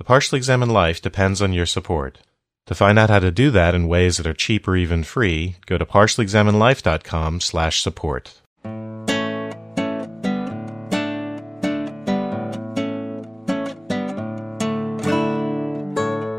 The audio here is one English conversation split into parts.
The Partially Examined Life depends on your support. To find out how to do that in ways that are cheap or even free, go to partiallyexaminedlife.com slash support.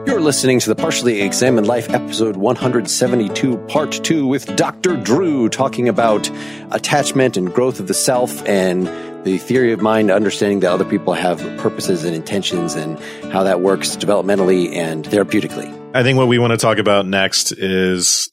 You're listening to the Partially Examined Life, episode 172, part two, with Dr. Drew talking about attachment and growth of the self and the theory of mind, understanding that other people have purposes and intentions and how that works developmentally and therapeutically. I think what we want to talk about next is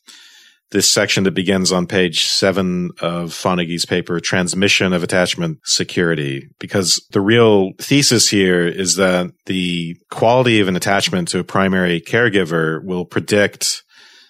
this section that begins on page seven of Fonagy's paper, Transmission of Attachment Security, because the real thesis here is that the quality of an attachment to a primary caregiver will predict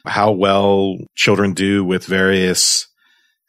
how well children do with various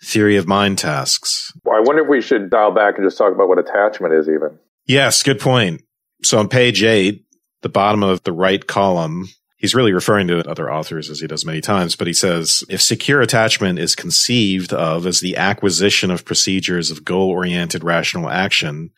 theory of mind tasks. Well, I wonder if we should dial back and just talk about what attachment is even. Yes, good point. So on page eight, the bottom of the right column, he's really referring to other authors as he does many times, but he says if secure attachment is conceived of as the acquisition of procedures of goal oriented rational action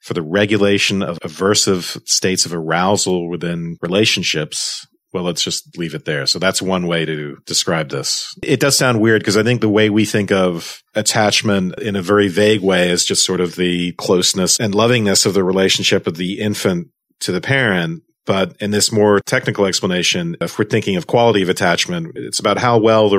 for the regulation of aversive states of arousal within relationships, well, let's just leave it there. So that's one way to describe this. It does sound weird because I think the way we think of attachment in a very vague way is just sort of the closeness and lovingness of the relationship of the infant to the parent. But in this more technical explanation, if we're thinking of quality of attachment, it's about how well the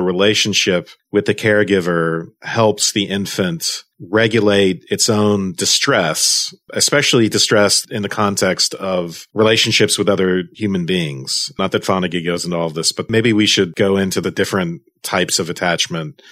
relationship with the caregiver helps the infant regulate its own distress, especially distress in the context of relationships with other human beings. Not that Fonagy goes into all of this, but maybe we should go into the different types of attachment,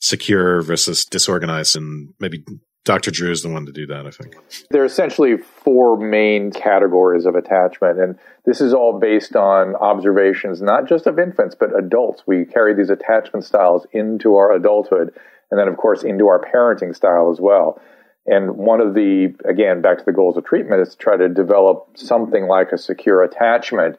secure versus disorganized, and maybe Dr. Drew is the one to do that, I think. There are essentially four main categories of attachment, and this is all based on observations not just of infants, but adults. We carry these attachment styles into our adulthood, and then, of course, into our parenting style as well. And one of the, again, back to the goals of treatment, is to try to develop something like a secure attachment.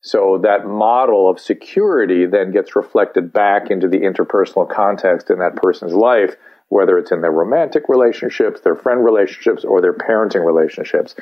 So that model of security then gets reflected back into the interpersonal context in that person's life whether it's in their romantic relationships, their friend relationships, or their parenting relationships.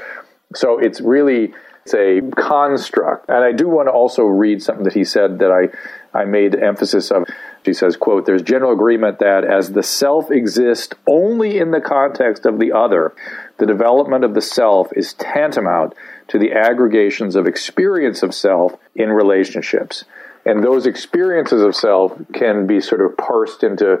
So it's really it's a construct. And I do want to also read something that he said that I, I made emphasis of. He says, quote, there's general agreement that as the self exists only in the context of the other, the development of the self is tantamount to the aggregations of experience of self in relationships. And those experiences of self can be sort of parsed into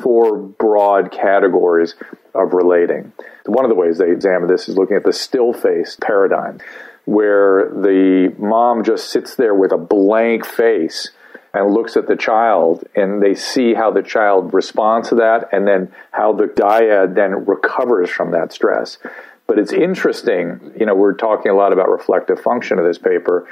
four broad categories of relating. One of the ways they examine this is looking at the still face paradigm, where the mom just sits there with a blank face and looks at the child and they see how the child responds to that and then how the dyad then recovers from that stress. But it's interesting, you know, we're talking a lot about reflective function of this paper,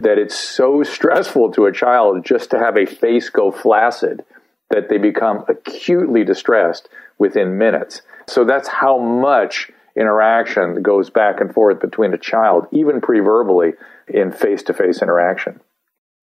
that it's so stressful to a child just to have a face go flaccid that they become acutely distressed within minutes. So that's how much interaction goes back and forth between a child, even pre verbally, in face to face interaction.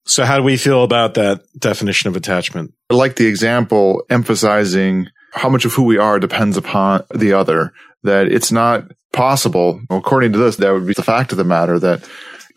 So, how do we feel about that definition of attachment? I like the example emphasizing how much of who we are depends upon the other, that it's not possible. According to this, that would be the fact of the matter that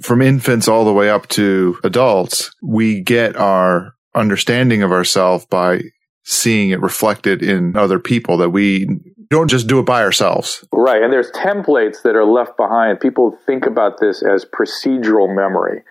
from infants all the way up to adults, we get our understanding of ourselves by seeing it reflected in other people that we don't just do it by ourselves. Right. And there's templates that are left behind. People think about this as procedural memory.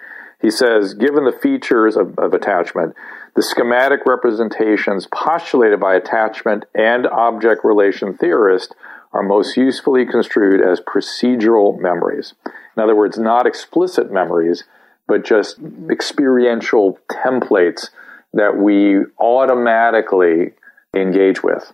He says, given the features of, of attachment, the schematic representations postulated by attachment and object relation theorists are most usefully construed as procedural memories. In other words, not explicit memories, but just experiential templates that we automatically engage with.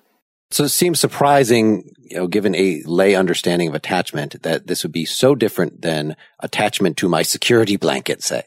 So it seems surprising, you know, given a lay understanding of attachment, that this would be so different than attachment to my security blanket, say.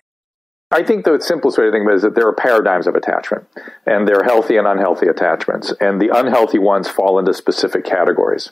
I think the simplest way to think of it is that there are paradigms of attachment, and there are healthy and unhealthy attachments, and the unhealthy ones fall into specific categories,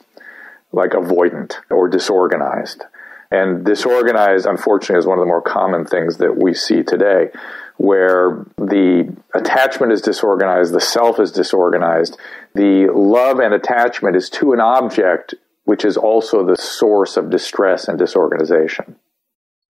like avoidant or disorganized. And disorganized, unfortunately, is one of the more common things that we see today where the attachment is disorganized, the self is disorganized, the love and attachment is to an object, which is also the source of distress and disorganization.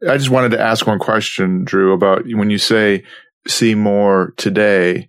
I just wanted to ask one question, Drew, about when you say see more today.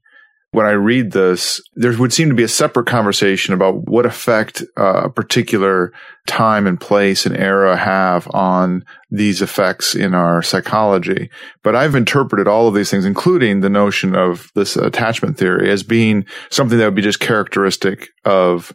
When I read this, there would seem to be a separate conversation about what effect uh, a particular time and place and era have on these effects in our psychology. But I've interpreted all of these things, including the notion of this attachment theory as being something that would be just characteristic of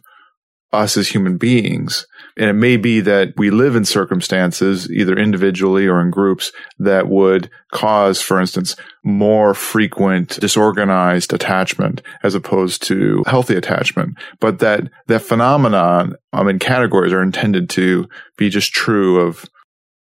us as human beings. And it may be that we live in circumstances, either individually or in groups, that would cause, for instance, more frequent disorganized attachment as opposed to healthy attachment. But that, that phenomenon, I mean, categories are intended to be just true of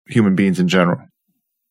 human beings in general.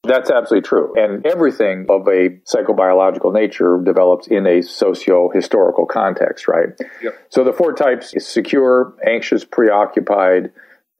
That's absolutely true. And everything of a psychobiological nature develops in a socio historical context, right? Yep. So the four types is secure, anxious, preoccupied,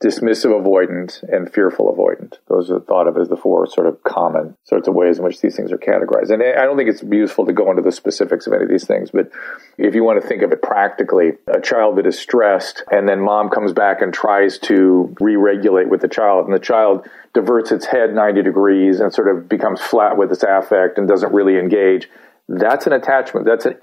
dismissive avoidant and fearful avoidant. Those are thought of as the four sort of common sorts of ways in which these things are categorized. And I don't think it's useful to go into the specifics of any of these things, but if you want to think of it practically, a child that is stressed and then mom comes back and tries to re-regulate with the child and the child diverts its head 90 degrees and sort of becomes flat with its affect and doesn't really engage. That's an attachment. That's an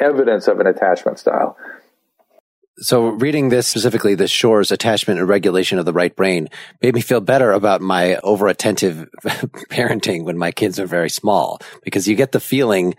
evidence of an attachment style. So reading this specifically, the Schore's attachment and regulation of the right brain made me feel better about my over attentive parenting when my kids are very small because you get the feeling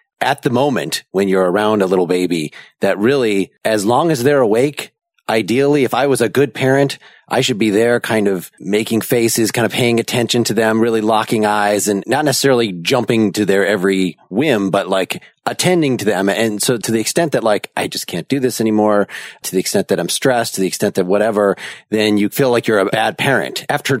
at the moment when you're around a little baby that really, as long as they're awake, ideally, if I was a good parent, I should be there kind of making faces, kind of paying attention to them, really locking eyes and not necessarily jumping to their every whim, but like attending to them. And so to the extent that like, I just can't do this anymore, to the extent that I'm stressed, to the extent that whatever, then you feel like you're a bad parent. After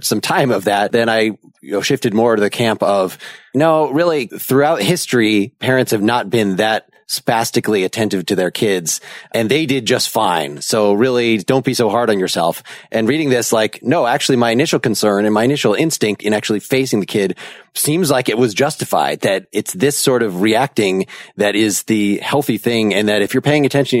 some time of that, then I you know, shifted more to the camp of no, really throughout history, parents have not been that spastically attentive to their kids and they did just fine. So really don't be so hard on yourself. And reading this, like, no, actually my initial concern and my initial instinct in actually facing the kid seems like it was justified that it's this sort of reacting that is the healthy thing. And that if you're paying attention to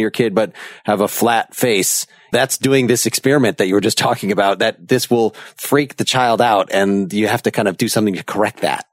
your kid, but have a flat face, that's doing this experiment that you were just talking about, that this will freak the child out and you have to kind of do something to correct that.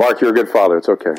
Mark, you're a good father. It's okay.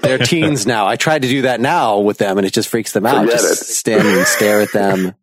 They're teens now. I tried to do that now with them and it just freaks them out. Forget just it. stand and stare at them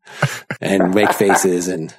and make faces and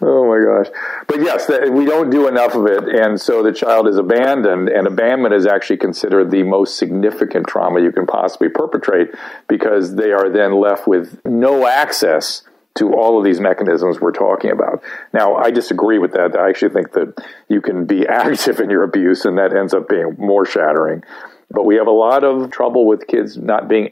Oh my gosh. But yes, we don't do enough of it. And so the child is abandoned, and abandonment is actually considered the most significant trauma you can possibly perpetrate because they are then left with no access to all of these mechanisms we're talking about. Now, I disagree with that. I actually think that you can be active in your abuse and that ends up being more shattering. But we have a lot of trouble with kids not being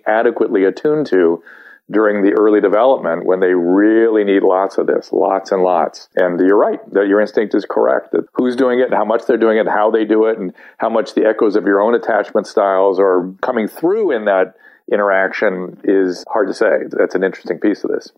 adequately attuned to during the early development when they really need lots of this, lots and lots. And you're right that your instinct is correct that who's doing it how much they're doing it, how they do it, and how much the echoes of your own attachment styles are coming through in that interaction is hard to say. That's an interesting piece of this.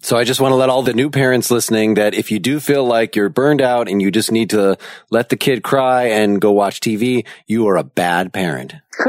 So I just want to let all the new parents listening that if you do feel like you're burned out and you just need to let the kid cry and go watch TV, you are a bad parent.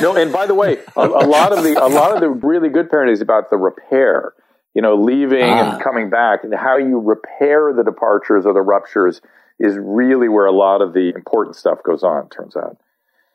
no, and by the way, a, a, lot of the a lot of the really good parenting is about the repair. You know, leaving ah. and coming back, and how you repair the departures or the ruptures is really where a lot of the important stuff goes on. Turns out.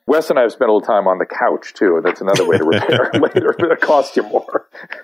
Wes and I have spent a little time on the couch too, and that's another way to repair later, but it costs you more.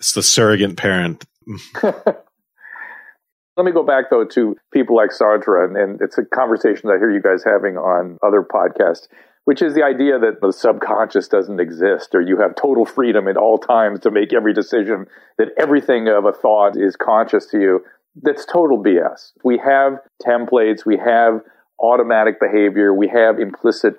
it's the surrogate parent. Let me go back though to people like Sartre, and, and it's a conversation that I hear you guys having on other podcasts, which is the idea that the subconscious doesn't exist, or you have total freedom at all times to make every decision, that everything of a thought is conscious to you. That's total BS. We have templates, we have automatic behavior. We have implicit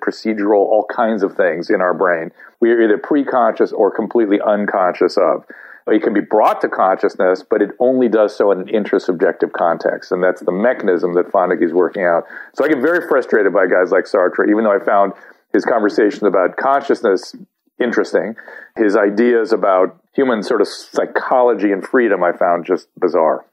procedural, all kinds of things in our brain. We are either pre-conscious or completely unconscious of. It can be brought to consciousness, but it only does so in an intersubjective context. And that's the mechanism that Fonagy is working out. So I get very frustrated by guys like Sartre, even though I found his conversations about consciousness interesting. His ideas about human sort of psychology and freedom I found just bizarre.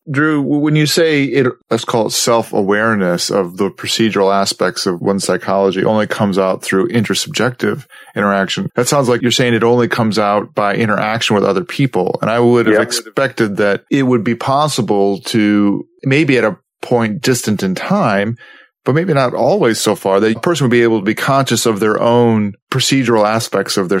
Drew, when you say it, let's call it self awareness of the procedural aspects of one's psychology only comes out through intersubjective interaction. That sounds like you're saying it only comes out by interaction with other people. And I would have expected that it would be possible to maybe at a point distant in time, but maybe not always so far that a person would be able to be conscious of their own procedural aspects of their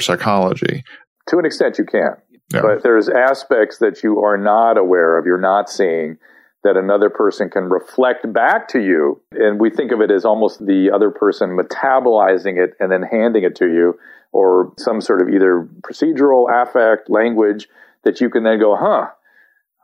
psychology. To an extent, you can. Yeah. But there's aspects that you are not aware of, you're not seeing that another person can reflect back to you. And we think of it as almost the other person metabolizing it and then handing it to you, or some sort of either procedural affect, language that you can then go, huh,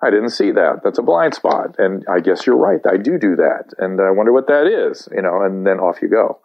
I didn't see that. That's a blind spot. And I guess you're right. I do do that. And I wonder what that is, you know, and then off you go.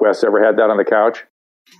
Wes ever had that on the couch?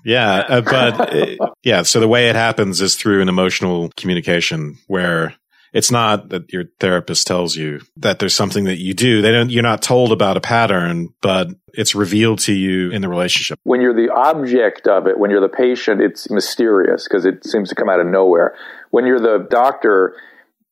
Yeah, uh, but it, yeah, so the way it happens is through an emotional communication where it's not that your therapist tells you that there's something that you do. They don't, you're not told about a pattern, but it's revealed to you in the relationship. When you're the object of it, when you're the patient, it's mysterious because it seems to come out of nowhere. When you're the doctor,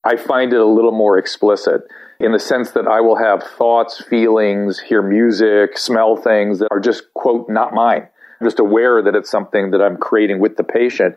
I find it a little more explicit in the sense that I will have thoughts, feelings, hear music, smell things that are just, quote, not mine. I'm just aware that it's something that I'm creating with the patient.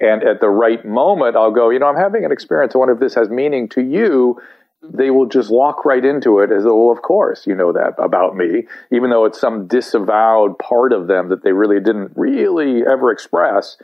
And at the right moment, I'll go, you know, I'm having an experience. I wonder if this has meaning to you. They will just walk right into it as, well, of course, you know that about me, even though it's some disavowed part of them that they really didn't really ever express.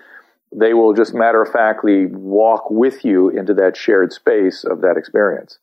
They will just matter of factly walk with you into that shared space of that experience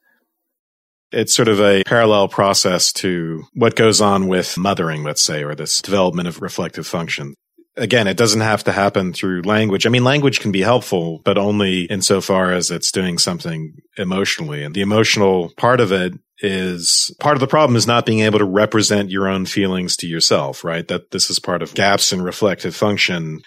it's sort of a parallel process to what goes on with mothering, let's say, or this development of reflective function. Again, it doesn't have to happen through language. I mean, language can be helpful, but only insofar as it's doing something emotionally. And the emotional part of it is part of the problem is not being able to represent your own feelings to yourself, right? That this is part of gaps in reflective function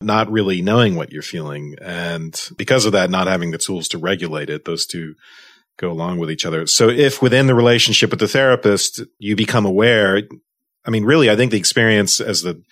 not really knowing what you're feeling. And because of that, not having the tools to regulate it, those two go along with each other. So if within the relationship with the therapist, you become aware, I mean, really, I think the experience as the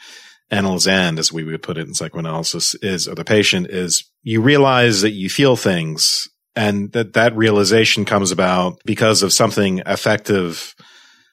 analyst end, as we would put it in psychoanalysis is, or the patient is you realize that you feel things and that that realization comes about because of something effective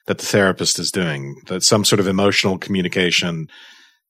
that the therapist is doing, that some sort of emotional communication,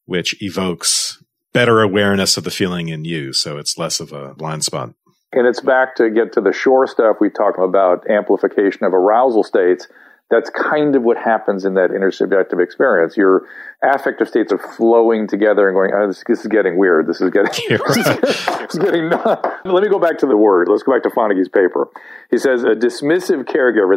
which evokes better awareness of the feeling in you. So it's less of a blind spot. And it's back to get to the Schore stuff we talked about amplification of arousal states. That's kind of what happens in that intersubjective experience. Your affective states are flowing together and going, oh, this, this, is getting weird. This is getting, this is getting Let me go back to the word. Let's go back to Fonagy's paper. He says a dismissive caregiver,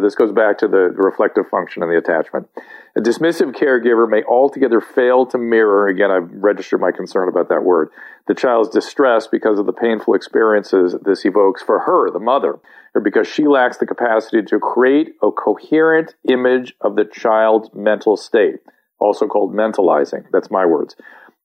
this goes back to the reflective function and the attachment. A dismissive caregiver may altogether fail to mirror, again, I've registered my concern about that word, the child's distress because of the painful experiences this evokes for her, the mother, or because she lacks the capacity to create a coherent image of the child's mental state, also called mentalizing. That's my words.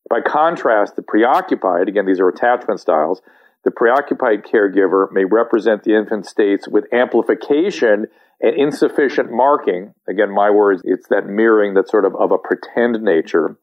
By contrast, the preoccupied, again, these are attachment styles, the preoccupied caregiver may represent the infant states with amplification and insufficient marking. Again, my words, it's that mirroring that's sort of of a pretend nature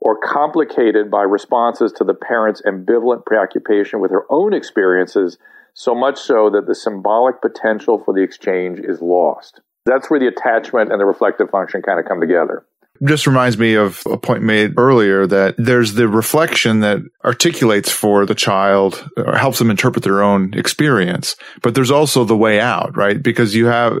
or complicated by responses to the parent's ambivalent preoccupation with her own experiences, so much so that the symbolic potential for the exchange is lost. That's where the attachment and the reflective function kind of come together just reminds me of a point made earlier that there's the reflection that articulates for the child or helps them interpret their own experience. But there's also the way out, right? Because you have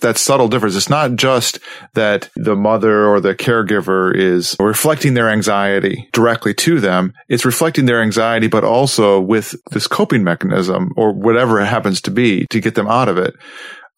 that subtle difference. It's not just that the mother or the caregiver is reflecting their anxiety directly to them. It's reflecting their anxiety, but also with this coping mechanism or whatever it happens to be to get them out of it.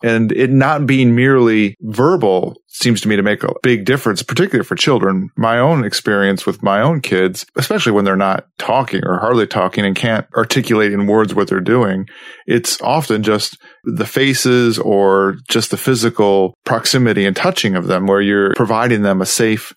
And it not being merely verbal seems to me to make a big difference, particularly for children. My own experience with my own kids, especially when they're not talking or hardly talking and can't articulate in words what they're doing, it's often just the faces or just the physical proximity and touching of them where you're providing them a safe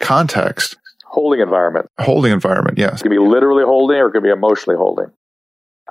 context. Holding environment. Holding environment, yes. It could be literally holding or it could be emotionally holding.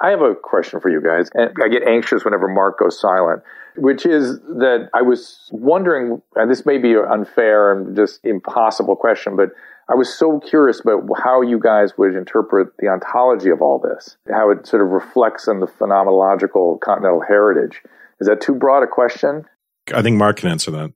I have a question for you guys. And I get anxious whenever Mark goes silent which is that I was wondering, and this may be an unfair and just impossible question, but I was so curious about how you guys would interpret the ontology of all this, how it sort of reflects in the phenomenological continental heritage. Is that too broad a question? I think Mark can answer that.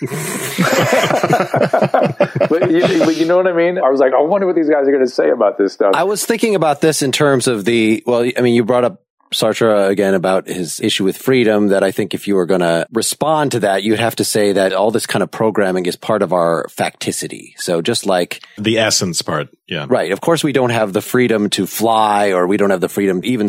but, you, but you know what I mean? I was like, I wonder what these guys are going to say about this stuff. I was thinking about this in terms of the, well, I mean, you brought up Sartre uh, again about his issue with freedom that I think if you were going to respond to that, you'd have to say that all this kind of programming is part of our facticity. So just like the essence part. Yeah. Right. Of course, we don't have the freedom to fly or we don't have the freedom, even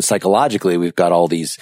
psychologically, we've got all these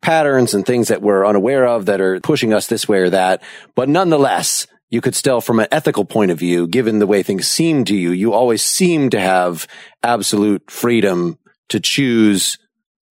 patterns and things that we're unaware of that are pushing us this way or that. But nonetheless, you could still, from an ethical point of view, given the way things seem to you, you always seem to have absolute freedom to choose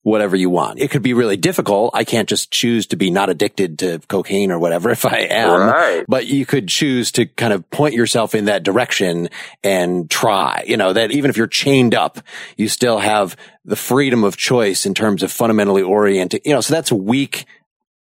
whatever you want. It could be really difficult. I can't just choose to be not addicted to cocaine or whatever if I am. Right. But you could choose to kind of point yourself in that direction and try. You know, that even if you're chained up, you still have the freedom of choice in terms of fundamentally oriented, you know, so that's weak.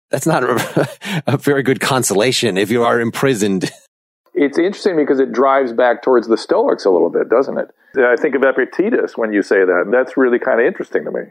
That's not a, a very good consolation if you are imprisoned. It's interesting because it drives back towards the Stoics a little bit, doesn't it? I think of Epictetus when you say that. That's really kind of interesting to me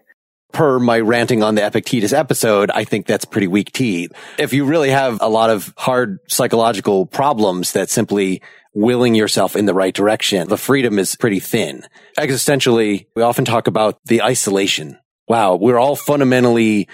per my ranting on the Epictetus episode, I think that's pretty weak tea. If you really have a lot of hard psychological problems that simply willing yourself in the right direction, the freedom is pretty thin. Existentially, we often talk about the isolation. Wow, we're all fundamentally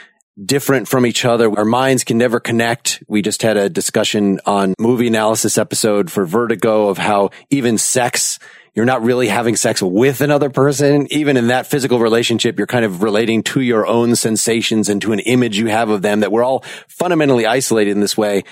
different from each other. Our minds can never connect. We just had a discussion on movie analysis episode for Vertigo of how even sex you're not really having sex with another person. Even in that physical relationship, you're kind of relating to your own sensations and to an image you have of them that we're all fundamentally isolated in this way.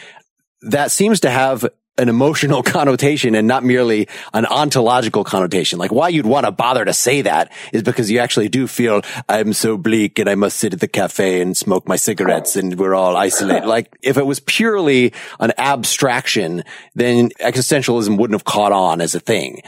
That seems to have an emotional connotation and not merely an ontological connotation. Like why you'd want to bother to say that is because you actually do feel I'm so bleak and I must sit at the cafe and smoke my cigarettes and we're all isolated. like if it was purely an abstraction, then existentialism wouldn't have caught on as a thing.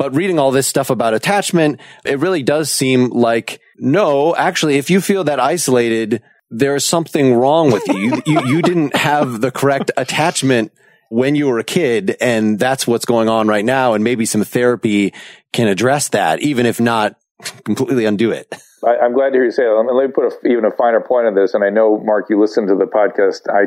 But reading all this stuff about attachment, it really does seem like no, actually, if you feel that isolated, there's something wrong with you. you, you, you didn't have the correct attachment when you were a kid and that's what's going on right now. And maybe some therapy can address that, even if not completely undo it. I, am glad to hear you say that. Let me put a, even a finer point on this. And I know, Mark, you listened to the podcast I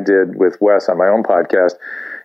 did with Wes on my own podcast.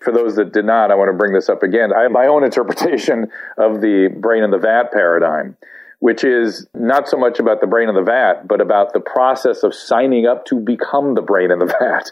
For those that did not, I want to bring this up again. I have my own interpretation of the brain in the vat paradigm, which is not so much about the brain in the vat, but about the process of signing up to become the brain in the vat.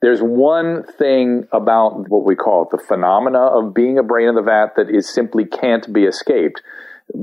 There's one thing about what we call it, the phenomena of being a brain in the vat that is simply can't be escaped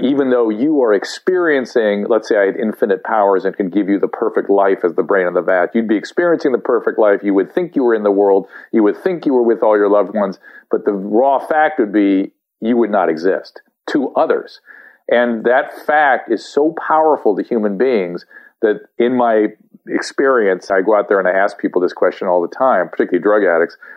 even though you are experiencing, let's say I had infinite powers and can give you the perfect life as the brain of the vat, you'd be experiencing the perfect life. You would think you were in the world. You would think you were with all your loved ones. But the raw fact would be you would not exist to others. And that fact is so powerful to human beings that in my experience, I go out there and I ask people this question all the time, particularly drug addicts.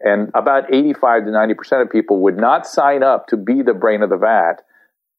And about 85 to 90% of people would not sign up to be the brain of the vat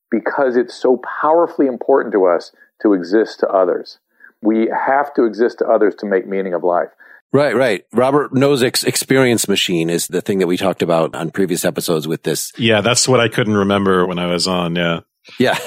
because it's so powerfully important to us to exist to others. We have to exist to others to make meaning of life. Right, right. Robert Nozick's experience machine is the thing that we talked about on previous episodes with this. Yeah, that's what I couldn't remember when I was on. Yeah. Yeah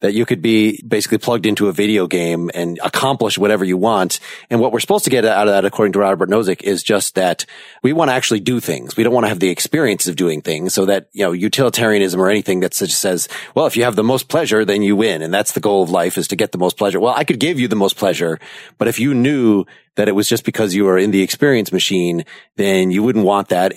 that you could be basically plugged into a video game and accomplish whatever you want. And what we're supposed to get out of that, according to Robert Nozick, is just that we want to actually do things. We don't want to have the experience of doing things so that, you know, utilitarianism or anything that says, well, if you have the most pleasure, then you win. And that's the goal of life is to get the most pleasure. Well, I could give you the most pleasure, but if you knew that it was just because you were in the experience machine, then you wouldn't want that.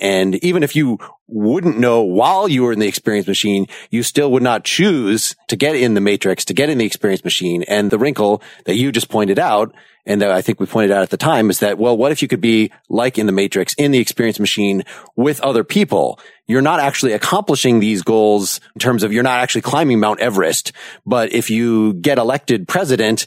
And even if you wouldn't know while you were in the experience machine, you still would not choose to get in the matrix, to get in the experience machine. And the wrinkle that you just pointed out, and that I think we pointed out at the time is that, well, what if you could be like in the matrix, in the experience machine with other people? You're not actually accomplishing these goals in terms of you're not actually climbing Mount Everest. But if you get elected president,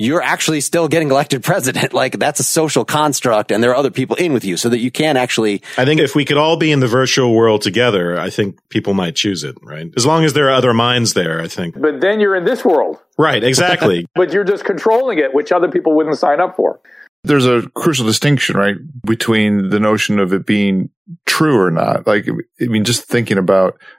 you're actually still getting elected president. Like that's a social construct and there are other people in with you so that you can actually. I think if we could all be in the virtual world together, I think people might choose it, right? As long as there are other minds there, I think. But then you're in this world. Right, exactly. but you're just controlling it, which other people wouldn't sign up for. There's a crucial distinction, right, between the notion of it being true or not. Like, I mean, just thinking about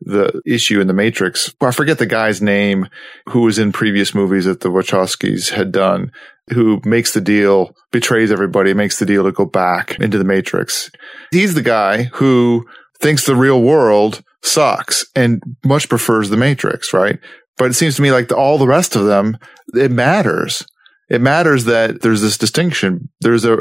the issue in the Matrix, I forget the guy's name who was in previous movies that the Wachowskis had done, who makes the deal, betrays everybody, makes the deal to go back into the Matrix. He's the guy who thinks the real world sucks and much prefers the Matrix, right? But it seems to me like the, all the rest of them, it matters it matters that there's this distinction. There's an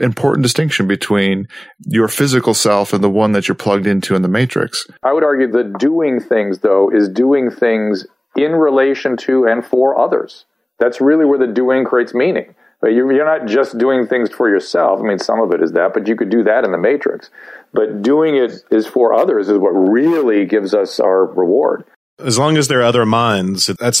important distinction between your physical self and the one that you're plugged into in the matrix. I would argue that doing things, though, is doing things in relation to and for others. That's really where the doing creates meaning. But you're not just doing things for yourself. I mean, some of it is that, but you could do that in the matrix. But doing it is for others is what really gives us our reward. As long as there are other minds, that's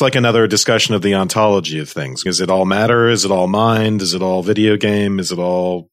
like another discussion of the ontology of things. Is it all matter? Is it all mind? Is it all video game? Is it all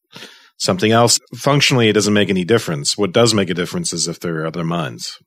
something else? Functionally, it doesn't make any difference. What does make a difference is if there are other minds.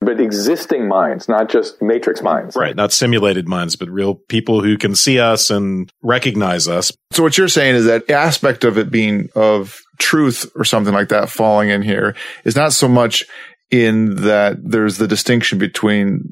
But existing minds, not just matrix minds. Right. Not simulated minds, but real people who can see us and recognize us. So what you're saying is that aspect of it being of truth or something like that falling in here is not so much in that there's the distinction between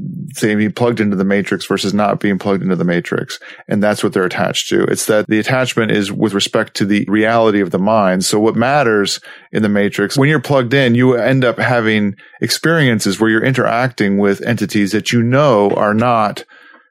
being plugged into the matrix versus not being plugged into the matrix. And that's what they're attached to. It's that the attachment is with respect to the reality of the mind. So what matters in the matrix, when you're plugged in, you end up having experiences where you're interacting with entities that you know are not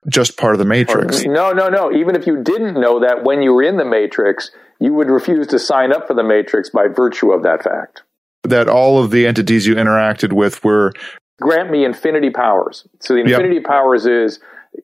just part of the matrix. No, no, no. Even if you didn't know that when you were in the matrix, you would refuse to sign up for the matrix by virtue of that fact that all of the entities you interacted with were grant me infinity powers. So the infinity yep. powers is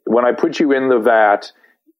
when I put you in the vat,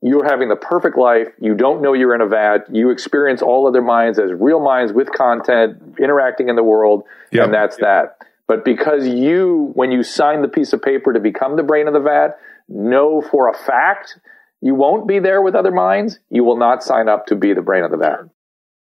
you're having the perfect life. You don't know you're in a vat. You experience all other minds as real minds with content, interacting in the world, yep. and that's that. But because you, when you sign the piece of paper to become the brain of the vat, know for a fact you won't be there with other minds, you will not sign up to be the brain of the vat.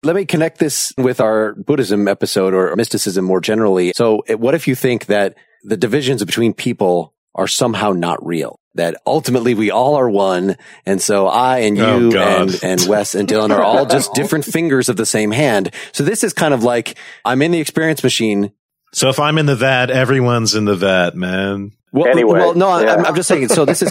Let me connect this with our Buddhism episode or mysticism more generally. So eh, what if you think that the divisions between people are somehow not real? That ultimately we all are one. And so I and oh, you oh, and, and Wes and Dylan are all just different fingers of the same hand. So this is kind of like I'm in the experience machine. So if I'm in the vat, everyone's in the vat, man. Well, anyway, well, no, yeah. I'm, I'm, just saying. So this is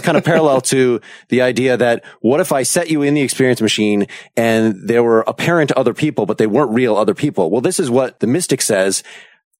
kind of parallel to the idea that what if I set you in the experience machine and there were apparent other people, but they weren't real other people? Well, this is what the mystic says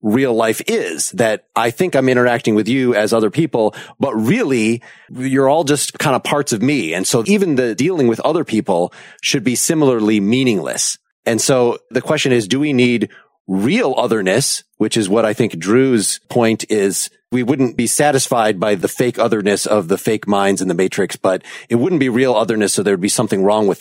real life is that I think I'm interacting with you as other people, but really you're all just kind of parts of me. And so even the dealing with other people should be similarly meaningless. And so the question is, do we need real otherness, which is what I think Drew's point is we wouldn't be satisfied by the fake otherness of the fake minds in the matrix, but it wouldn't be real otherness. So there'd be something wrong with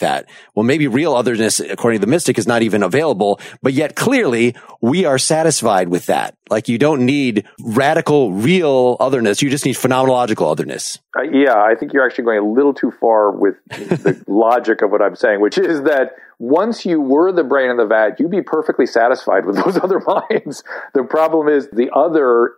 that. Well, maybe real otherness, according to the mystic, is not even available, but yet clearly we are satisfied with that. Like you don't need radical, real otherness. You just need phenomenological otherness. Uh, yeah, I think you're actually going a little too far with the logic of what I'm saying, which is that once you were the brain in the vat, you'd be perfectly satisfied with those other minds. The problem is the other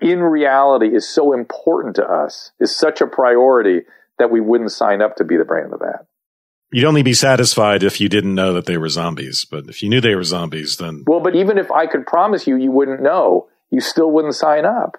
in reality is so important to us, is such a priority that we wouldn't sign up to be the brain of the vat. You'd only be satisfied if you didn't know that they were zombies. But if you knew they were zombies, then. Well, but even if I could promise you, you wouldn't know, you still wouldn't sign up.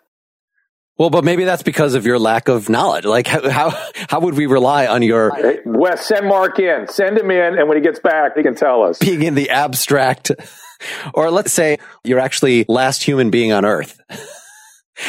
Well, but maybe that's because of your lack of knowledge. Like, how how, how would we rely on your hey, Wes? Send Mark in. Send him in, and when he gets back, he can tell us. Being in the abstract, or let's say you're actually last human being on Earth.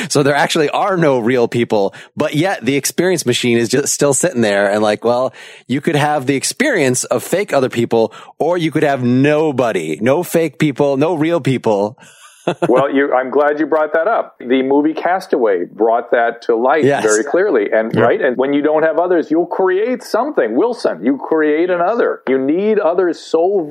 So there actually are no real people, but yet the experience machine is just still sitting there and like, well, you could have the experience of fake other people or you could have nobody, no fake people, no real people. well, you, I'm glad you brought that up. The movie Castaway brought that to light yes. very clearly. And yeah. right. And when you don't have others, you'll create something. Wilson, you create another. You need others so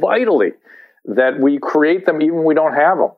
vitally that we create them even when we don't have them.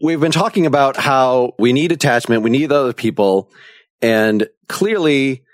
We've been talking about how we need attachment, we need other people, and clearly,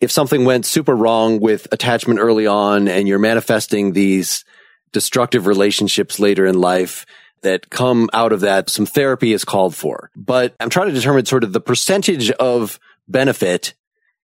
if something went super wrong with attachment early on and you're manifesting these destructive relationships later in life that come out of that, some therapy is called for. But I'm trying to determine sort of the percentage of benefit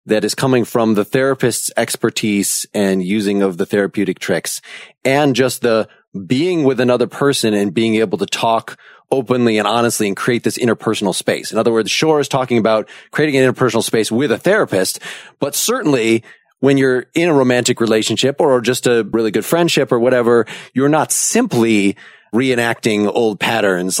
that is coming from the therapist's expertise and using of the therapeutic tricks and just the being with another person and being able to talk openly and honestly and create this interpersonal space. In other words, Schore is talking about creating an interpersonal space with a therapist, but certainly when you're in a romantic relationship or just a really good friendship or whatever, you're not simply reenacting old patterns.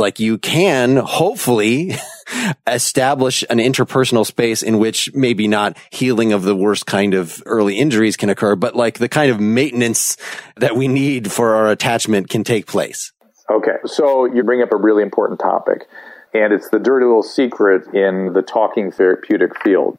Like you can hopefully establish an interpersonal space in which maybe not healing of the worst kind of early injuries can occur, but like the kind of maintenance that we need for our attachment can take place. Okay. So you bring up a really important topic and it's the dirty little secret in the talking therapeutic field.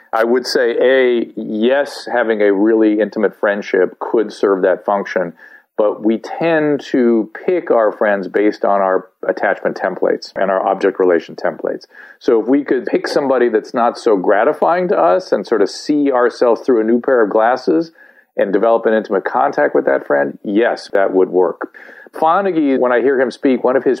I would say, A, yes, having a really intimate friendship could serve that function but we tend to pick our friends based on our attachment templates and our object relation templates. So if we could pick somebody that's not so gratifying to us and sort of see ourselves through a new pair of glasses and develop an intimate contact with that friend, yes, that would work. Fonagy, when I hear him speak, one of his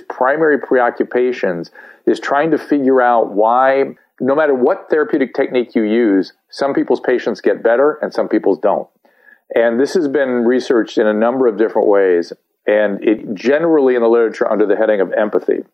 primary preoccupations is trying to figure out why, no matter what therapeutic technique you use, some people's patients get better and some people's don't. And this has been researched in a number of different ways, and it generally in the literature under the heading of empathy.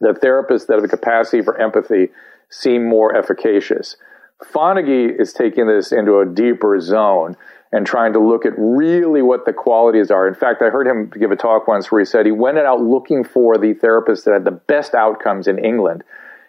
The therapists that have a capacity for empathy seem more efficacious. Fonagy is taking this into a deeper zone and trying to look at really what the qualities are. In fact, I heard him give a talk once where he said he went out looking for the therapist that had the best outcomes in England.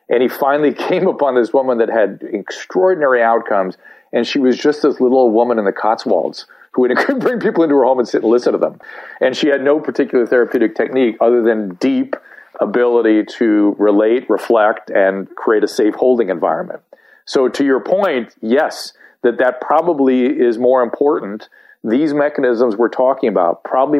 And he finally came upon this woman that had extraordinary outcomes and she was just this little old woman in the Cotswolds who would bring people into her home and sit and listen to them. And she had no particular therapeutic technique other than deep ability to relate, reflect, and create a safe holding environment. So to your point, yes, that that probably is more important. These mechanisms we're talking about probably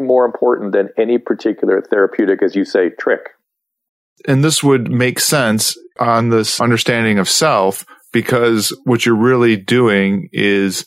more important than any particular therapeutic, as you say, trick. And this would make sense on this understanding of self because what you're really doing is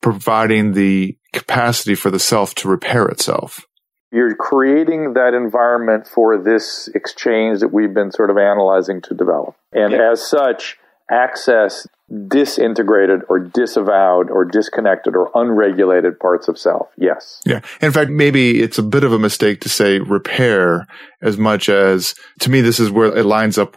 providing the capacity for the self to repair itself. You're creating that environment for this exchange that we've been sort of analyzing to develop. And yeah. as such, access disintegrated or disavowed or disconnected or unregulated parts of self. Yes. Yeah. In fact, maybe it's a bit of a mistake to say repair as much as to me, this is where it lines up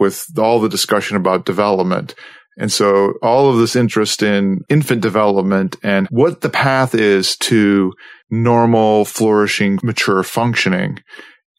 with all the discussion about development. And so all of this interest in infant development and what the path is to normal, flourishing, mature functioning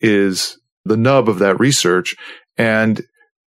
is the nub of that research. And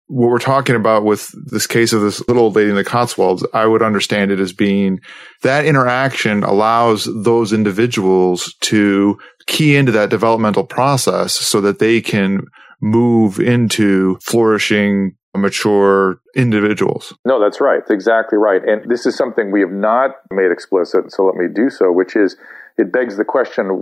what we're talking about with this case of this little old lady in the Cotswolds, I would understand it as being that interaction allows those individuals to key into that developmental process so that they can move into flourishing mature individuals. No, that's right. Exactly right. And this is something we have not made explicit, so let me do so, which is it begs the question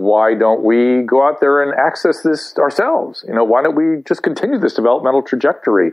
why don't we go out there and access this ourselves? You know, why don't we just continue this developmental trajectory?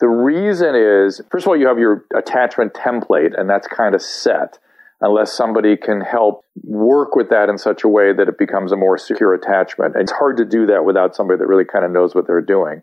The reason is, first of all, you have your attachment template, and that's kind of set unless somebody can help work with that in such a way that it becomes a more secure attachment. It's hard to do that without somebody that really kind of knows what they're doing.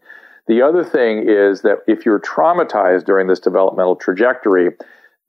The other thing is that if you're traumatized during this developmental trajectory,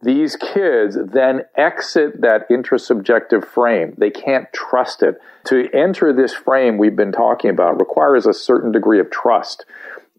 these kids then exit that intrasubjective frame. They can't trust it. To enter this frame we've been talking about requires a certain degree of trust.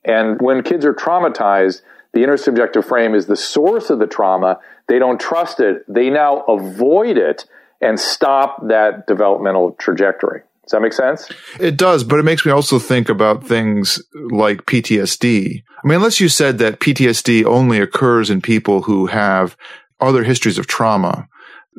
And when kids are traumatized, the intersubjective frame is the source of the trauma. They don't trust it. They now avoid it and stop that developmental trajectory. Does that make sense? It does, but it makes me also think about things like PTSD. I mean, unless you said that PTSD only occurs in people who have other histories of trauma,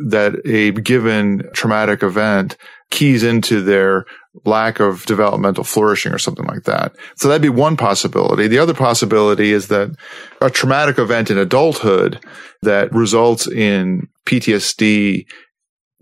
that a given traumatic event keys into their lack of developmental flourishing or something like that. So that'd be one possibility. The other possibility is that a traumatic event in adulthood that results in PTSD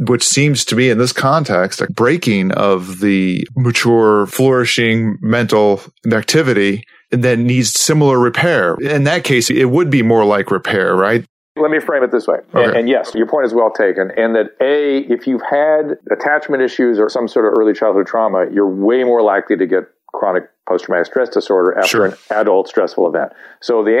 which seems to be in this context a breaking of the mature, flourishing mental activity that needs similar repair. In that case, it would be more like repair, right? Let me frame it this way. Okay. And, and, yes, your point is well taken. And that A, if you've had attachment issues or some sort of early childhood trauma, you're way more likely to get chronic post traumatic stress disorder after sure. an adult stressful event. So the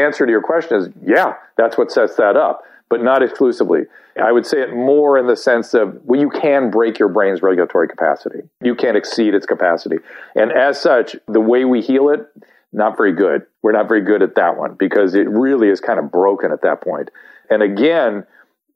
answer to your question is yeah, that's what sets that up but not exclusively. I would say it more in the sense of well, you can break your brain's regulatory capacity. You can't exceed its capacity. And as such, the way we heal it, not very good. We're not very good at that one because it really is kind of broken at that point. And again,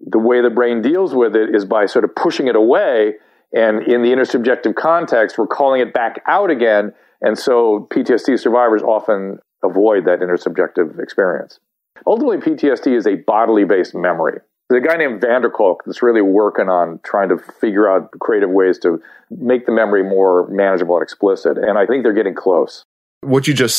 the way the brain deals with it is by sort of pushing it away. And in the intersubjective context, we're calling it back out again. And so PTSD survivors often avoid that intersubjective experience. Ultimately, PTSD is a bodily based memory. There's a guy named van der Kolk that's really working on trying to figure out creative ways to make the memory more manageable and explicit. And I think they're getting close what you just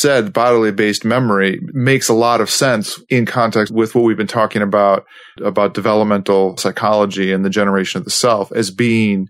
said, bodily based memory makes a lot of sense in context with what we've been talking about, about developmental psychology and the generation of the self as being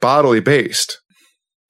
bodily based.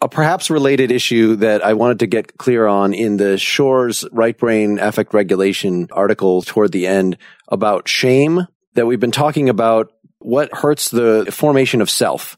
A perhaps related issue that I wanted to get clear on in the Schore's right brain affect regulation article toward the end about shame that we've been talking about what hurts the formation of self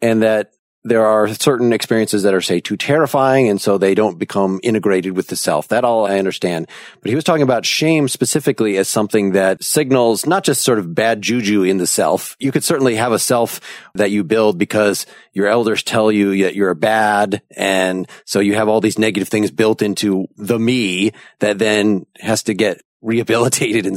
and that there are certain experiences that are, say, too terrifying, and so they don't become integrated with the self. That all I understand. But he was talking about shame specifically as something that signals not just sort of bad juju in the self. You could certainly have a self that you build because your elders tell you that you're bad, and so you have all these negative things built into the me that then has to get rehabilitated in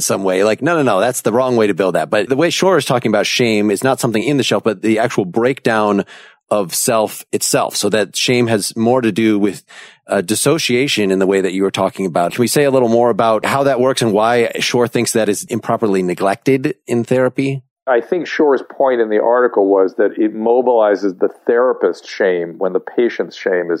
some way. Like, no, no, no, that's the wrong way to build that. But the way Schore is talking about shame is not something in the shelf, but the actual breakdown of self itself. So that shame has more to do with uh, dissociation in the way that you were talking about. Can we say a little more about how that works and why Schore thinks that is improperly neglected in therapy? I think Schore's point in the article was that it mobilizes the therapist's shame when the patient's shame is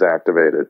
activated.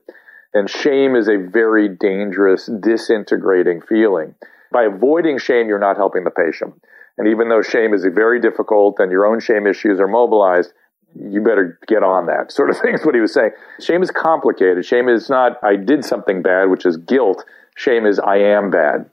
And shame is a very dangerous, disintegrating feeling. By avoiding shame, you're not helping the patient. And even though shame is very difficult and your own shame issues are mobilized, you better get on that sort of thing is what he was saying. Shame is complicated. Shame is not, I did something bad, which is guilt. Shame is, I am bad.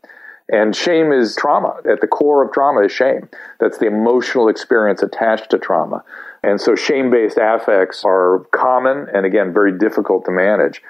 And shame is trauma. At the core of trauma is shame. That's the emotional experience attached to trauma. And so shame based affects are common and again, very difficult to manage.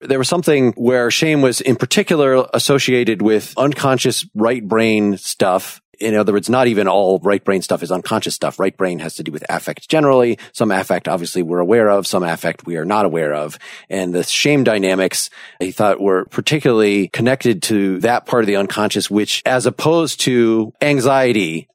There was something where shame was in particular associated with unconscious right brain stuff in other words, not even all right brain stuff is unconscious stuff. Right brain has to do with affect generally. Some affect, obviously, we're aware of. Some affect we are not aware of. And the shame dynamics, he thought were particularly connected to that part of the unconscious, which as opposed to anxiety,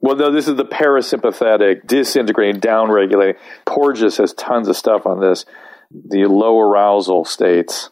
well, no, this is the parasympathetic, disintegrating, downregulating. Porges has tons of stuff on this. The low arousal states.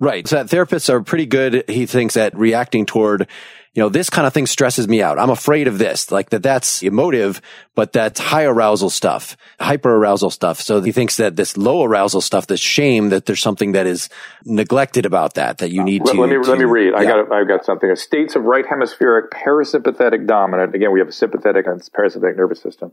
Right. So therapists are pretty good, he thinks, at reacting toward you know, this kind of thing stresses me out. I'm afraid of this, like that that's emotive, but that's high arousal stuff, hyper arousal stuff. So he thinks that this low arousal stuff, this shame that there's something that is neglected about that, that you uh, need let, to. Let me, to, let me read. Yeah. I got, I've got something. States of right hemispheric parasympathetic dominant. Again, we have a sympathetic and parasympathetic nervous system.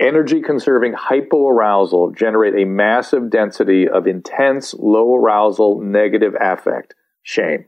Energy conserving hypoarousal generate a massive density of intense low arousal negative affect, shame.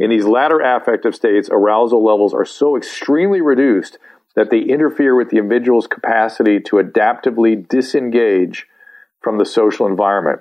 In these latter affective states, arousal levels are so extremely reduced that they interfere with the individual's capacity to adaptively disengage from the social environment.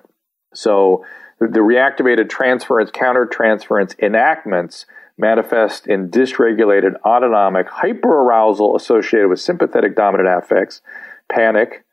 So the reactivated transference, countertransference enactments manifest in dysregulated autonomic hyperarousal associated with sympathetic dominant affects, panic,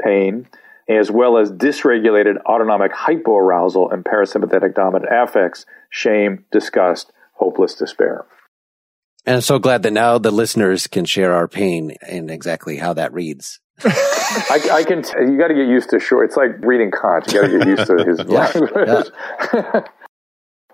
pain, as well as dysregulated autonomic hypoarousal and parasympathetic dominant affects, shame, disgust, hopeless despair. And I'm so glad that now the listeners can share our pain and exactly how that reads. I, I, can. T- you got to get used to Schore. It's like reading Kant. You got to get used to his language. Yeah.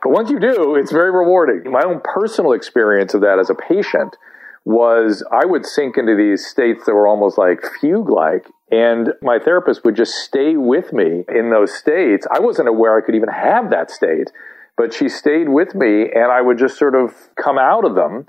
but once you do, it's very rewarding. My own personal experience of that as a patient was I would sink into these states that were almost like fugue like, and my therapist would just stay with me in those states. I wasn't aware I could even have that state, but she stayed with me, and I would just sort of come out of them,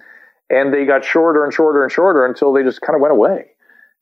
and they got shorter and shorter and shorter until they just kind of went away.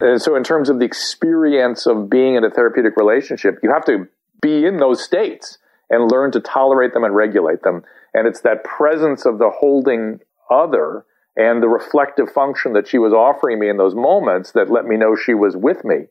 And so, in terms of the experience of being in a therapeutic relationship, you have to be in those states and learn to tolerate them and regulate them. And it's that presence of the holding other and the reflective function that she was offering me in those moments that let me know she was with me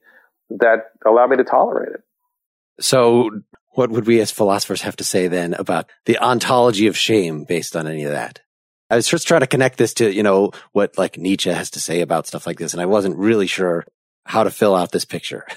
that allow me to tolerate it. So, what would we as philosophers have to say then about the ontology of shame based on any of that? I was just trying to connect this to, you know, what like Nietzsche has to say about stuff like this. And I wasn't really sure how to fill out this picture.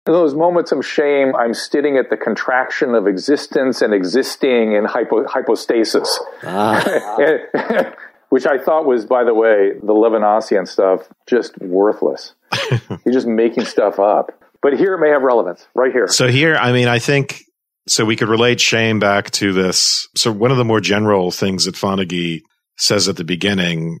In those moments of shame, I'm sitting at the contraction of existence and existing in hypo, hypostasis. Ah. Which I thought was, by the way, the Levinasian stuff, just worthless. You're just making stuff up. But here it may have relevance, right here. So here, I mean, I think so we could relate shame back to this. So one of the more general things that Fonagy says at the beginning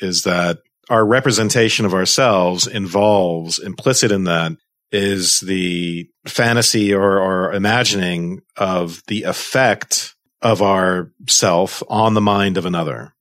is that our representation of ourselves involves implicit in that is the fantasy or, or imagining of the effect of our self on the mind of another.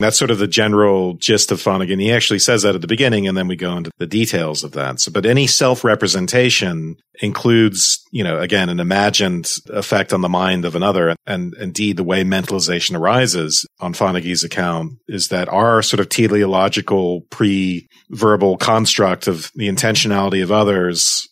That's sort of the general gist of Fonagy. He actually says that at the beginning, and then we go into the details of that. So, but any self-representation includes, you know, again, an imagined effect on the mind of another. And indeed, the way mentalization arises on Fonagy's account is that our sort of teleological pre-verbal construct of the intentionality of others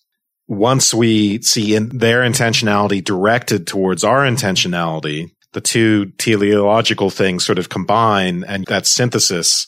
once we see in their intentionality directed towards our intentionality, the two teleological things sort of combine and that synthesis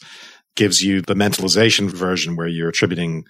gives you the mentalization version where you're attributing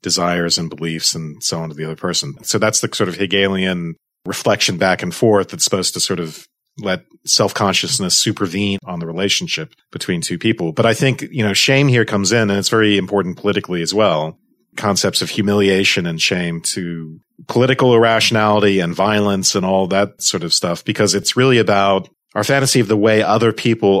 desires and beliefs and so on to the other person. So that's the sort of Hegelian reflection back and forth that's supposed to sort of let self-consciousness supervene on the relationship between two people. But I think, you know, shame here comes in and it's very important politically as well. Concepts of humiliation and shame to political irrationality and violence and all that sort of stuff because it's really about our fantasy of the way other people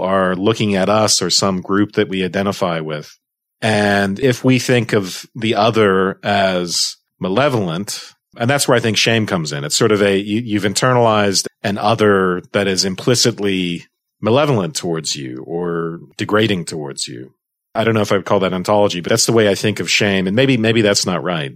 are looking at us or some group that we identify with. And if we think of the other as malevolent, and that's where I think shame comes in. It's sort of a, you, have internalized an other that is implicitly malevolent towards you or degrading towards you. I don't know if I would call that ontology, but that's the way I think of shame. And maybe, maybe that's not right.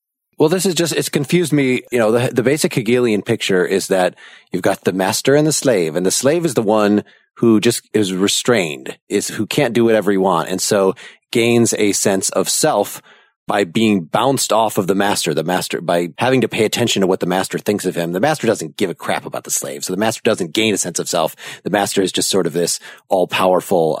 Well, this is just, it's confused me. You know, the, the basic Hegelian picture is that you've got the master and the slave, and the slave is the one who just is restrained, is who can't do whatever he want. And so gains a sense of self by being bounced off of the master, the master, by having to pay attention to what the master thinks of him. The master doesn't give a crap about the slave. So the master doesn't gain a sense of self. The master is just sort of this all powerful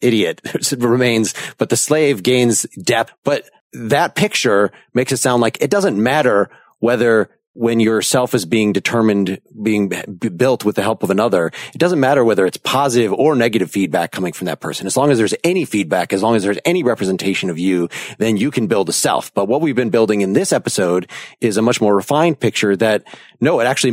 idiot remains, but the slave gains depth. But that picture makes it sound like it doesn't matter whether when yourself is being determined, being built with the help of another, it doesn't matter whether it's positive or negative feedback coming from that person. As long as there's any feedback, as long as there's any representation of you, then you can build a self. But what we've been building in this episode is a much more refined picture that no, it actually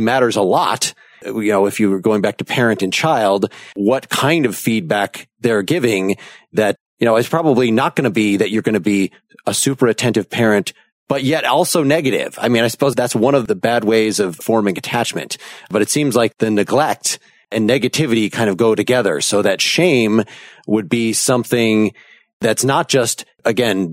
matters a lot uh, you know, if you were going back to parent and child, what kind of feedback they're giving that, you know, it's probably not going to be that you're going to be a super attentive parent but yet also negative. I mean, I suppose that's one of the bad ways of forming attachment, but it seems like the neglect and negativity kind of go together so that shame would be something that's not just, again,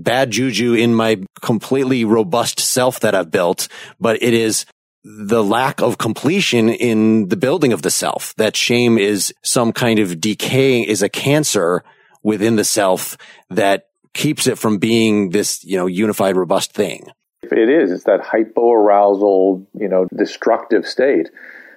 bad juju in my completely robust self that I've built, but it is the lack of completion in the building of the self. That shame is some kind of decay, is a cancer within the self that keeps it from being this, you know, unified, robust thing. It is. It's that hypoarousal, you know, destructive state.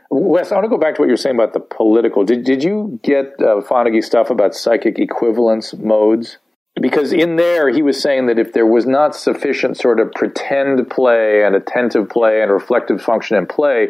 Wes, I want to go back to what you were saying about the political. Did, did you get uh, Fonagy stuff about psychic equivalence modes? Because in there, he was saying that if there was not sufficient sort of pretend play and attentive play and reflective function in play,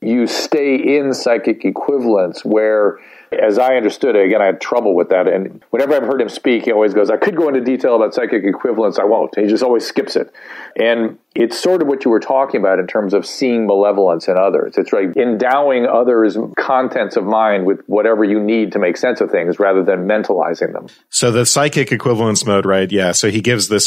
you stay in psychic equivalence where as I understood it, again, I had trouble with that. And whenever I've heard him speak, he always goes, I could go into detail about psychic equivalence. I won't. He just always skips it. And it's sort of what you were talking about in terms of seeing malevolence in others. It's like endowing others' contents of mind with whatever you need to make sense of things rather than mentalizing them. So the psychic equivalence mode, right? Yeah. So he gives this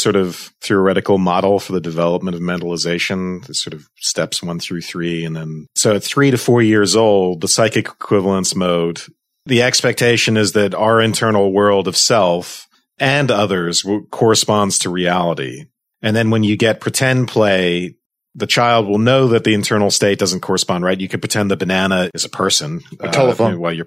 sort of theoretical model for the development of mentalization, the sort of steps one through three. And then, so at three to four years old, the psychic equivalence mode the expectation is that our internal world of self and others corresponds to reality. And then when you get pretend play, the child will know that the internal state doesn't correspond, right? You could pretend the banana is a person, a telephone uh, while you're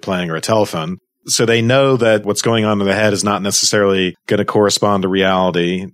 playing or a telephone. So they know that what's going on in the head is not necessarily going to correspond to reality.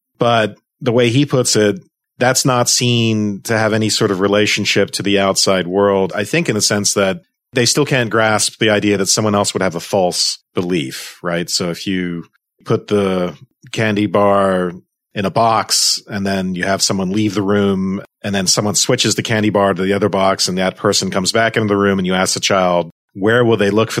But the way he puts it, that's not seen to have any sort of relationship to the outside world. I think in the sense that they still can't grasp the idea that someone else would have a false belief, right? So if you put the candy bar in a box and then you have someone leave the room and then someone switches the candy bar to the other box and that person comes back into the room and you ask the child, where will they look for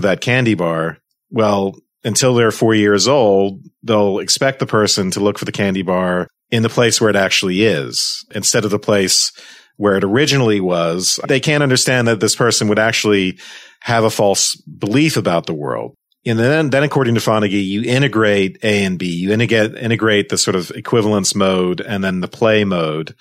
that candy bar? Well, until they're four years old, they'll expect the person to look for the candy bar in the place where it actually is instead of the place where it originally was. They can't understand that this person would actually have a false belief about the world. And then, then according to Fonagy, you integrate A and B. You integrate, integrate the sort of equivalence mode and then the play mode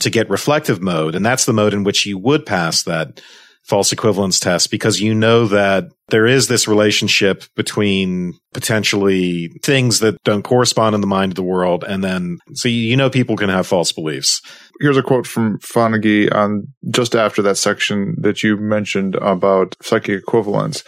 to get reflective mode. And that's the mode in which you would pass that false equivalence test because you know that there is this relationship between potentially things that don't correspond in the mind of the world. And then, so you know, people can have false beliefs. Here's a quote from Fonagy on just after that section that you mentioned about psychic equivalence.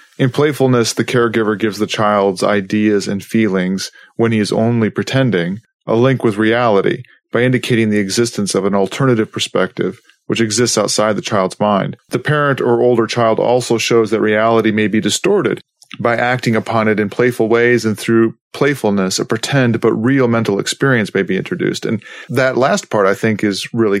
In playfulness, the caregiver gives the child's ideas and feelings when he is only pretending a link with reality by indicating the existence of an alternative perspective which exists outside the child's mind. The parent or older child also shows that reality may be distorted by acting upon it in playful ways and through playfulness, a pretend but real mental experience may be introduced. And that last part I think is really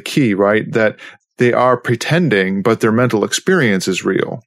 key, right? That they are pretending, but their mental experience is real,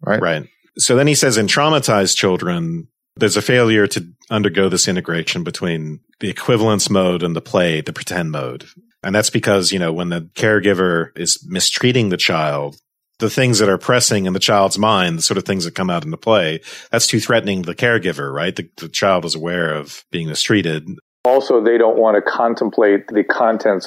right? Right. So then he says in traumatized children, there's a failure to undergo this integration between the equivalence mode and the play, the pretend mode. And that's because, you know, when the caregiver is mistreating the child, the things that are pressing in the child's mind, the sort of things that come out in the play, that's too threatening to the caregiver, right? The, the child is aware of being mistreated. Also, they don't want to contemplate the contents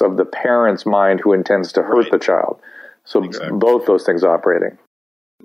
of the parent's mind who intends to hurt right. the child. So exactly. both those things operating.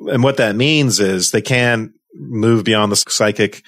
And what that means is they can move beyond the psychic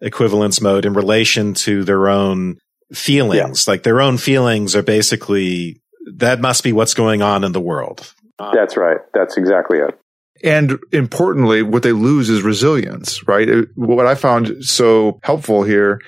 equivalence mode in relation to their own feelings. Yeah. Like their own feelings are basically that must be what's going on in the world. Uh, That's right. That's exactly it. And importantly, what they lose is resilience, right? What I found so helpful here,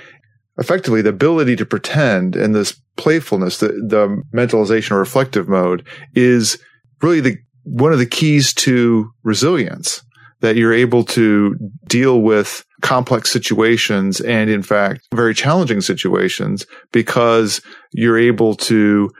effectively, the ability to pretend and this playfulness, the, the mentalization or reflective mode is really the, one of the keys to resilience that you're able to deal with complex situations and in fact very challenging situations because you're able to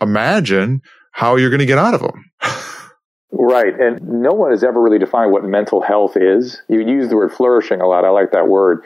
imagine how you're going to get out of them. Right. And no one has ever really defined what mental health is. You use the word flourishing a lot. I like that word.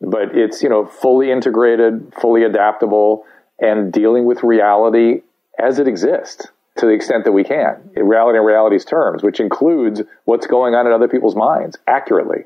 But it's, you know, fully integrated, fully adaptable, and dealing with reality as it exists to the extent that we can, in reality in reality's terms, which includes what's going on in other people's minds accurately.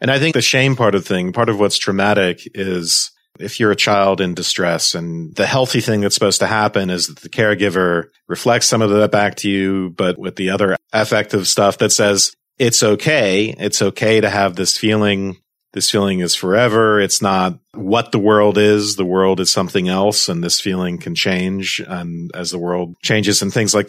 And I think the shame part of the thing, part of what's traumatic is if you're a child in distress and the healthy thing that's supposed to happen is that the caregiver reflects some of that back to you, but with the other affective stuff that says it's okay. It's okay to have this feeling. This feeling is forever. It's not what the world is. The world is something else and this feeling can change. And as the world changes and things like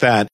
that,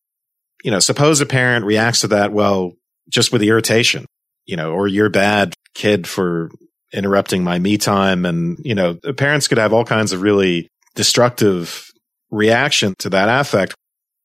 you know, suppose a parent reacts to that, well, just with irritation, you know, or you're bad kid for interrupting my me time. And, you know, parents could have all kinds of really destructive reaction to that affect.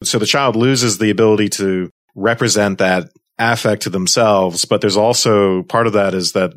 So the child loses the ability to represent that affect to themselves. But there's also part of that is that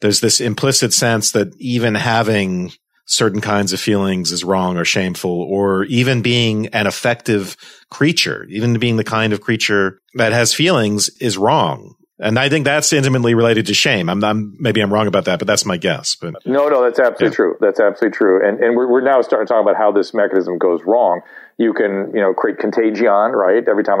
there's this implicit sense that even having certain kinds of feelings is wrong or shameful, or even being an affective creature, even being the kind of creature that has feelings is wrong. And I think that's intimately related to shame. I'm, I'm, maybe I'm wrong about that, but that's my guess. But no, no, that's absolutely yeah. true. That's absolutely true. And and we're, we're now starting to talk about how this mechanism goes wrong. You can you know create contagion, right? Every time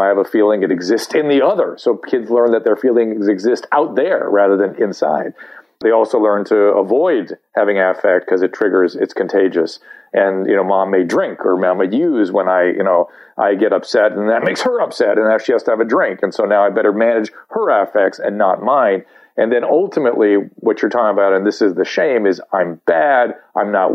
I have a feeling, it exists in the other. So kids learn that their feelings exist out there rather than inside. They also learn to avoid having affect because it triggers, it's contagious. And, you know, mom may drink or mom may use when I, you know, I get upset and that makes her upset and now she has to have a drink. And so now I better manage her affects and not mine. And then ultimately what you're talking about, and this is the shame, is I'm bad. I'm not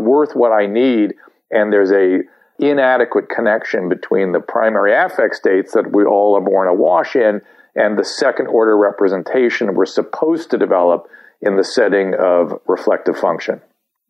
worth what I need. And there's a inadequate connection between the primary affect states that we all are born awash in and the second order representation we're supposed to develop in the setting of reflective function.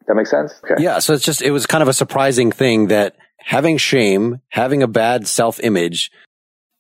That makes sense? Okay. Yeah. So it's just, it was kind of a surprising thing that having shame, having a bad self image.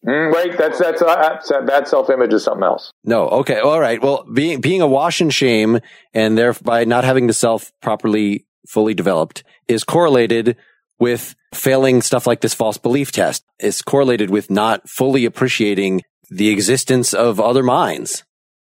Mm, wait, that's, that's, uh, bad self image is something else. No. Okay. All right. Well, being, being awash in shame and thereby not having the self properly fully developed is correlated with failing stuff like this false belief test. It's correlated with not fully appreciating the existence of other minds.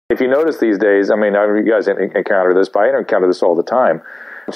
If you notice these days, I mean, you guys encounter this, but I encounter this all the time.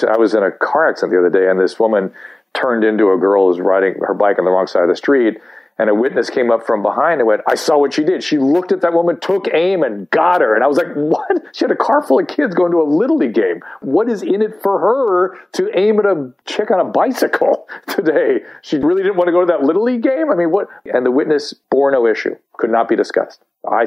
I was in a car accident the other day, and this woman turned into a girl who was riding her bike on the wrong side of the street. And a witness came up from behind and went, I saw what she did. She looked at that woman, took aim, and got her. And I was like, What? She had a car full of kids going to a Little League game. What is in it for her to aim at a chick on a bicycle today? She really didn't want to go to that Little League game? I mean, what? And the witness bore no issue, could not be discussed. I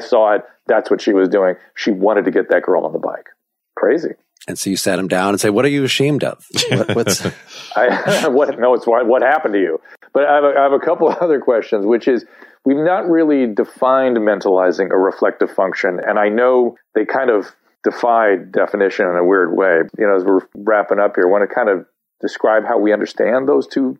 saw it. That's what she was doing. She wanted to get that girl on the bike. Crazy. And so you sat him down and say, "What are you ashamed of? What, what's I, what? No, it's what, what happened to you." But I have, a, I have a couple other questions, which is we've not really defined mentalizing a reflective function, and I know they kind of defy definition in a weird way. You know, as we're wrapping up here, I want to kind of describe how we understand those two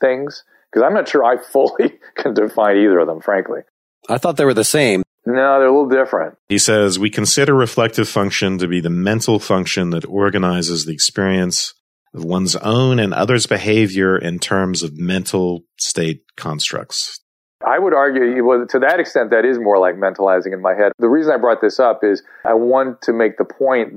things because I'm not sure I fully can define either of them, frankly. I thought they were the same. No, they're a little different. He says we consider reflective function to be the mental function that organizes the experience of one's own and others' behavior in terms of mental state constructs. I would argue, well, to that extent, that is more like mentalizing in my head. The reason I brought this up is I want to make the point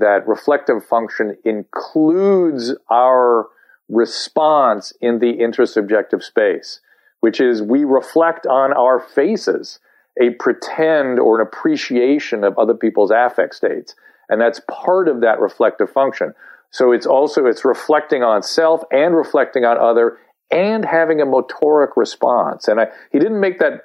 that reflective function includes our response in the intersubjective space, which is we reflect on our faces a pretend or an appreciation of other people's affect states. And that's part of that reflective function. So it's also, it's reflecting on self and reflecting on other and having a motoric response. And I, he didn't make that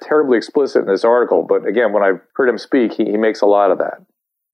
terribly explicit in this article, but again, when I heard him speak, he, he makes a lot of that.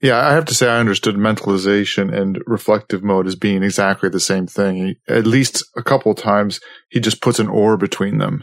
Yeah, I have to say I understood mentalization and reflective mode as being exactly the same thing. He, at least a couple times, he just puts an or between them.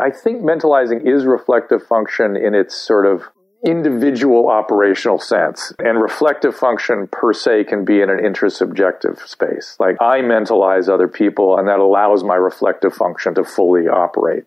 I think mentalizing is reflective function in its sort of individual operational sense. And reflective function per se can be in an intersubjective space. Like I mentalize other people and that allows my reflective function to fully operate.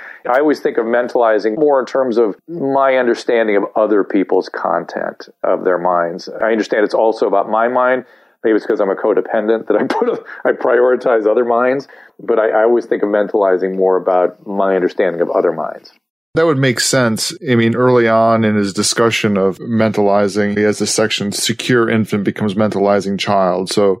I always think of mentalizing more in terms of my understanding of other people's content of their minds. I understand it's also about my mind, Maybe it's because I'm a codependent that I put a, I prioritize other minds, but I, I always think of mentalizing more about my understanding of other minds. That would make sense. I mean, early on in his discussion of mentalizing, he has this section, secure infant becomes mentalizing child. So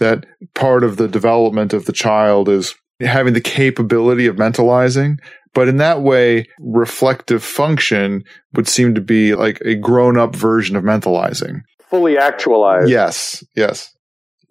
that part of the development of the child is having the capability of mentalizing. But in that way, reflective function would seem to be like a grown up version of mentalizing fully actualized. Yes, yes.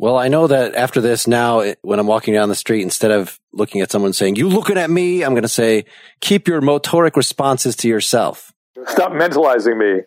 Well, I know that after this, now when I'm walking down the street, instead of looking at someone saying, you looking at me, I'm going to say, keep your motoric responses to yourself. Stop mentalizing me.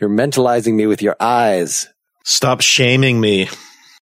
You're mentalizing me with your eyes. Stop shaming me.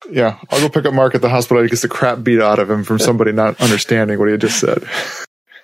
Yeah, I'll go pick up Mark at the hospital. He gets the crap beat out of him from somebody not understanding what he had just said.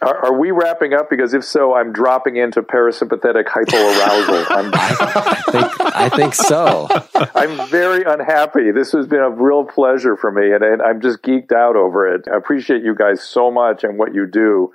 Are, are, we wrapping up? Because if so, I'm dropping into parasympathetic hypoarousal. I, think, I think so. I'm very unhappy. This has been a real pleasure for me, and, and I'm just geeked out over it. I appreciate you guys so much and what you do.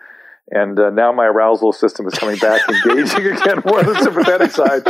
And uh, now my arousal system is coming back, engaging again more on the sympathetic side.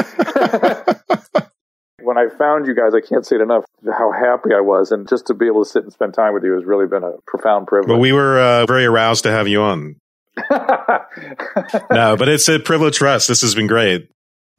when I found you guys, I can't say it enough how happy I was, and just to be able to sit and spend time with you has really been a profound privilege. Well, we were uh, very aroused to have you on. no, but it's a privilege for us. This has been great.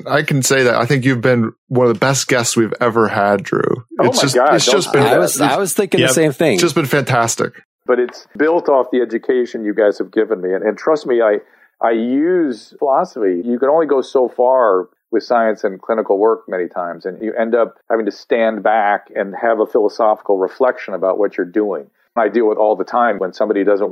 I can say that I think you've been one of the best guests we've ever had, Drew. Oh it's my just, God, it's oh just been. I was, I was thinking yep. the same thing. It's just been fantastic. But it's built off the education you guys have given me, and, and trust me, I I use philosophy. You can only go so far with science and clinical work many times, and you end up having to stand back and have a philosophical reflection about what you're doing. I deal with all the time when somebody doesn't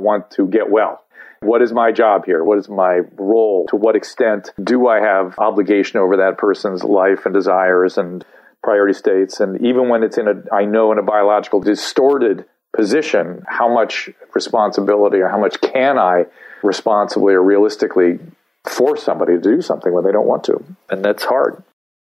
want to get well what is my job here? What is my role? To what extent do I have obligation over that person's life and desires and priority states? And even when it's in a, I know in a biological distorted position, how much responsibility or how much can I responsibly or realistically force somebody to do something when they don't want to? And that's hard.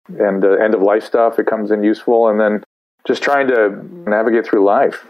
And uh, end of life stuff, it comes in useful. And then just trying to navigate through life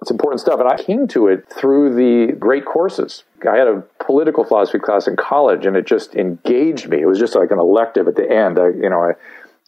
it's important stuff. And I came to it through the great courses. I had a political philosophy class in college and it just engaged me. It was just like an elective at the end. I, you know, I,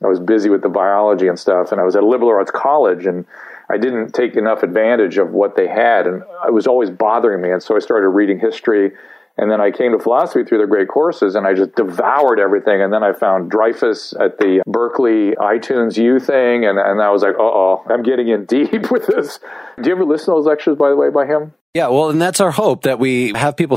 I was busy with the biology and stuff and I was at a liberal arts college and I didn't take enough advantage of what they had, and it was always bothering me. And so I started reading history, and then I came to philosophy through their great courses, and I just devoured everything. And then I found Dreyfus at the Berkeley iTunes U thing, and, and I was like, oh, I'm getting in deep with this. Do you ever listen to those lectures, by the way, by him? Yeah, well, and that's our hope that we have people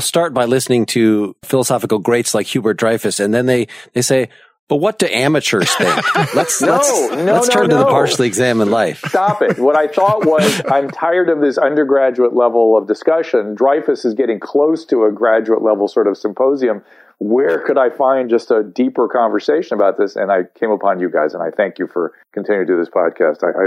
start by listening to philosophical greats like Hubert Dreyfus, and then they, they say, but what do amateurs think? Let's no, let's, no, let's no, turn to the partially examined life. Stop it. What I thought was, I'm tired of this undergraduate level of discussion. Dreyfus is getting close to a graduate level sort of symposium. Where could I find just a deeper conversation about this? And I came upon you guys, and I thank you for continuing to do this podcast. I, I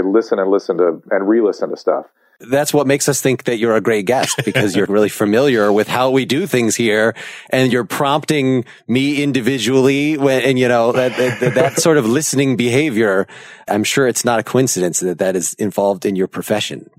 listen and listen to and re-listen to stuff. That's what makes us think that you're a great guest because you're really familiar with how we do things here and you're prompting me individually when, and you know, that, that, that sort of listening behavior. I'm sure it's not a coincidence that that is involved in your profession.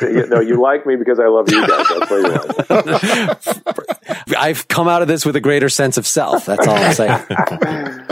you know, you like me because I love you guys. That's what you like. I've come out of this with a greater sense of self. That's all I'm saying.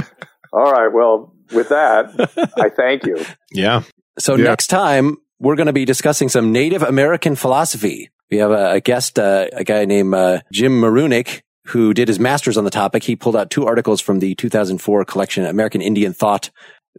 all right. Well, with that, I thank you. Yeah. So Yeah. next time we're going to be discussing some Native American philosophy. We have a, a guest, uh, a guy named uh, Jim Marunik, who did his master's on the topic. He pulled out two articles from the 2004 collection American Indian Thought.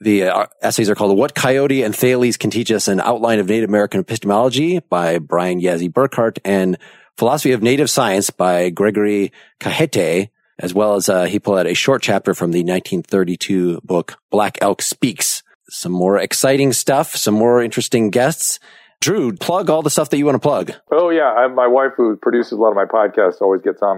The uh, essays are called "What Coyote and Thales Can Teach Us: An Outline of Native American Epistemology" by Brian Yazzie Burkhart and "Philosophy of Native Science" by Gregory Cajete, as well as uh, he pulled out a short chapter from the 1932 book "Black Elk Speaks." Some more exciting stuff, some more interesting guests. Drew, plug all the stuff that you want to plug. Oh yeah, I, my wife who produces a lot of my podcasts always gets on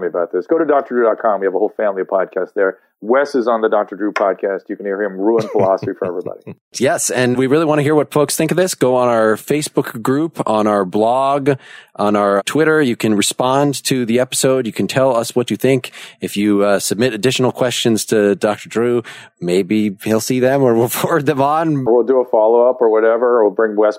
me about this. Go to drdrew.com. We have a whole family of podcasts there. Wes is on the Dr. Drew podcast. You can hear him ruin philosophy for everybody. Yes, and we really want to hear what folks think of this. Go on our Facebook group, on our blog, on our Twitter. You can respond to the episode. You can tell us what you think. If you uh, submit additional questions to Dr. Drew, maybe he'll see them or we'll forward them on. Or we'll do a follow up or whatever, or we'll bring Wes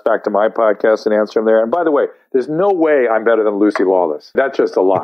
back to my podcast and answer him there. And by the way, there's no way I'm better than Lucy Lawless. That's just a lie.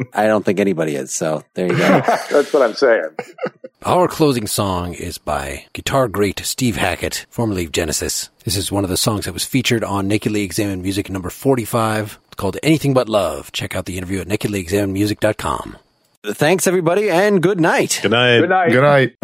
I don't think anybody is. So there you go. That's what I'm saying. Our closing song is by guitar great Steve Hackett, formerly of Genesis. This is one of the songs that was featured on Nakedly Examined Music number 45. It's called Anything But Love. Check out the interview at nakedlyexaminedmusic.com. Thanks, everybody, and good night. Good night. Good night. Good night.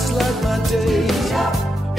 Gaslight my days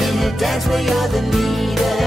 in a dance where you're the leader.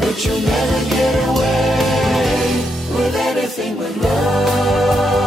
But you'll never get away with anything but love.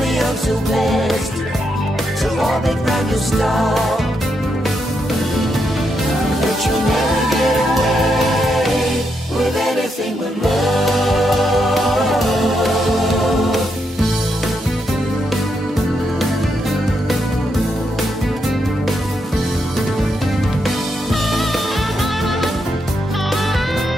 Me I'm so blessed to orbit round your star. But you'll never get away with anything but